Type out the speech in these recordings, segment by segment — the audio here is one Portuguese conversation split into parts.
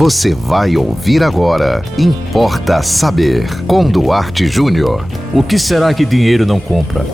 Você vai ouvir agora. Importa saber. Com Duarte Júnior. O que será que dinheiro não compra?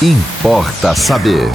Importa saber.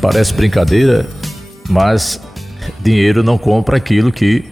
Parece brincadeira, mas dinheiro não compra aquilo que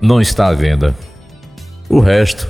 não está à venda. O resto,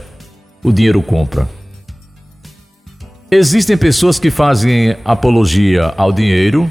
o dinheiro compra. Existem pessoas que fazem apologia ao dinheiro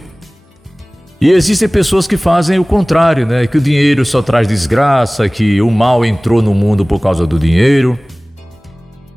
e existem pessoas que fazem o contrário, né? Que o dinheiro só traz desgraça, que o mal entrou no mundo por causa do dinheiro.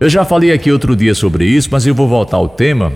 Eu já falei aqui outro dia sobre isso, mas eu vou voltar ao tema,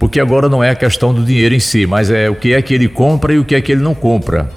porque agora não é a questão do dinheiro em si, mas é o que é que ele compra e o que é que ele não compra.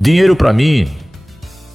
Dinheiro para mim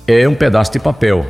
é um pedaço de papel.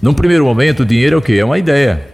Num primeiro momento, o dinheiro é o quê? É uma ideia.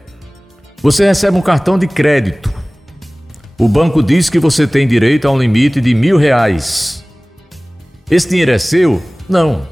Você recebe um cartão de crédito. O banco diz que você tem direito a um limite de mil reais. Esse dinheiro é seu? Não.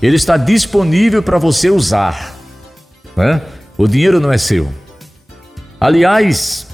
Ele está disponível para você usar. Né? O dinheiro não é seu. Aliás,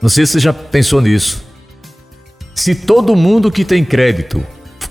não sei se você já pensou nisso. Se todo mundo que tem crédito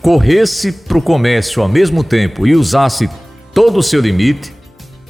corresse para o comércio ao mesmo tempo e usasse todo o seu limite,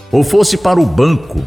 ou fosse para o banco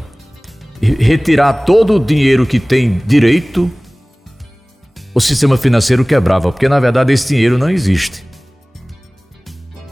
retirar todo o dinheiro que tem direito, o sistema financeiro quebrava, porque na verdade esse dinheiro não existe.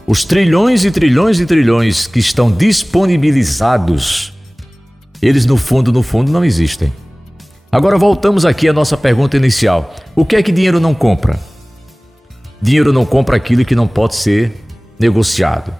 Os trilhões e trilhões e trilhões que estão disponibilizados, eles no fundo, no fundo não existem. Agora voltamos aqui à nossa pergunta inicial: o que é que dinheiro não compra? Dinheiro não compra aquilo que não pode ser negociado.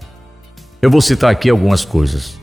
Eu vou citar aqui algumas coisas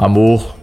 amor,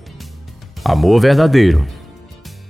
amor verdadeiro,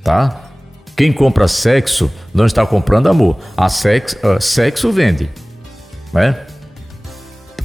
tá? Quem compra sexo não está comprando amor. A sexo, uh, sexo vende, né?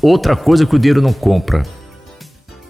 Outra coisa que o dinheiro não compra: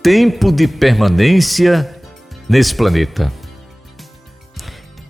tempo de permanência nesse planeta.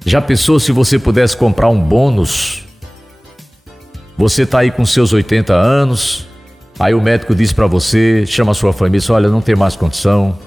Já pensou se você pudesse comprar um bônus? Você está aí com seus 80 anos, aí o médico diz para você, chama a sua família, olha, não tem mais condição,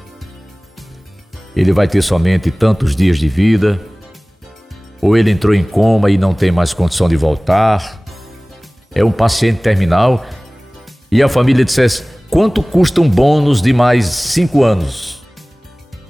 ele vai ter somente tantos dias de vida, ou ele entrou em coma e não tem mais condição de voltar, é um paciente terminal, e a família dissesse: quanto custa um bônus de mais cinco anos?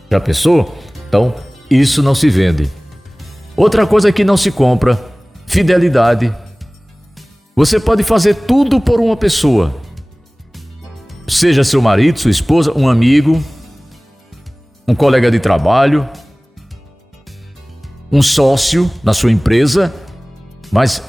Já pensou? Então, isso não se vende. Outra coisa que não se compra: fidelidade. Você pode fazer tudo por uma pessoa, seja seu marido, sua esposa, um amigo, um colega de trabalho, um sócio na sua empresa, mas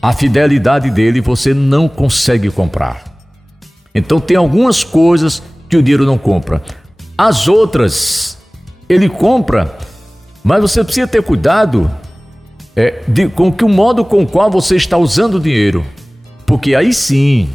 a fidelidade dele você não consegue comprar. Então tem algumas coisas que o dinheiro não compra. As outras ele compra, mas você precisa ter cuidado é, de, com que o modo com o qual você está usando o dinheiro, porque aí sim,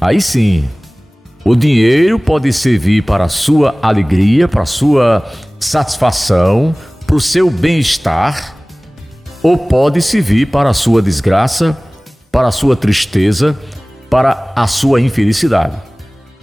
aí sim, o dinheiro pode servir para a sua alegria, para a sua satisfação, para o seu bem-estar, ou pode servir para a sua desgraça, para a sua tristeza, para a sua infelicidade.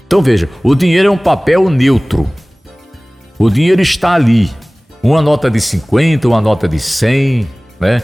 Então veja, o dinheiro é um papel neutro. O dinheiro está ali. Uma nota de 50, uma nota de 100, né?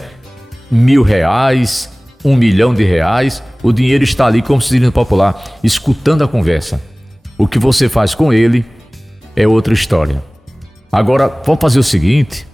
mil reais, um milhão de reais, o dinheiro está ali, como se diz no popular, escutando a conversa. O que você faz com ele é outra história. Agora, vamos fazer o seguinte: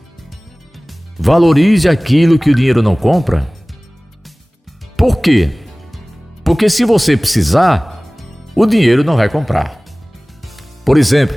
valorize aquilo que o dinheiro não compra. Por quê? Porque se você precisar, o dinheiro não vai comprar. Por exemplo,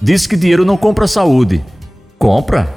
diz que dinheiro não compra saúde. Compra.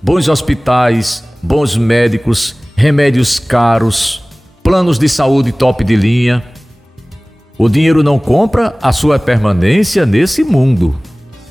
Bons hospitais, bons médicos, remédios caros, planos de saúde top de linha. O dinheiro não compra a sua permanência nesse mundo.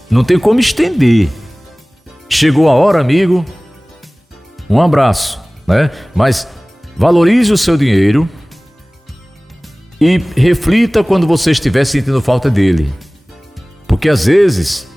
Não tem como estender. Chegou a hora, amigo. Um abraço, né? Mas valorize o seu dinheiro e reflita quando você estiver sentindo falta dele. Porque às vezes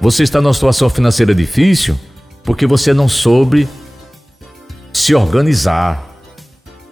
você está numa situação financeira difícil porque você não soube se organizar.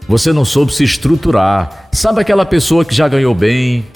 Você não soube se estruturar. Sabe aquela pessoa que já ganhou bem,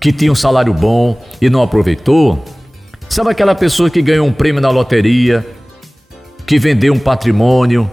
que tinha um salário bom e não aproveitou? Sabe aquela pessoa que ganhou um prêmio na loteria, que vendeu um patrimônio,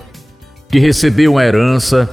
que recebeu uma herança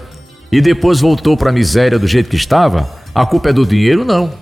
e depois voltou para a miséria do jeito que estava? A culpa é do dinheiro? Não.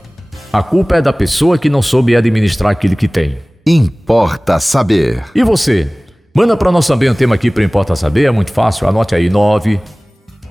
A culpa é da pessoa que não soube administrar aquilo que tem. Importa saber. E você? Manda para nós também um tema aqui para Importa Saber, é muito fácil. Anote aí, 9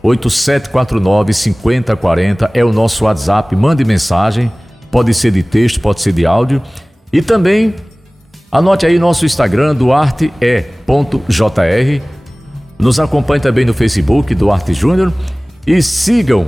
8749 5040 é o nosso WhatsApp. Mande mensagem, pode ser de texto, pode ser de áudio. E também anote aí nosso Instagram, duarte.jr. Nos acompanhe também no Facebook, Duarte Júnior. E sigam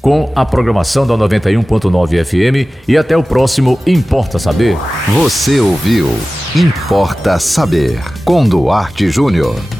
com a programação da 91.9 FM e até o próximo Importa Saber. Você ouviu Importa Saber com Duarte Júnior.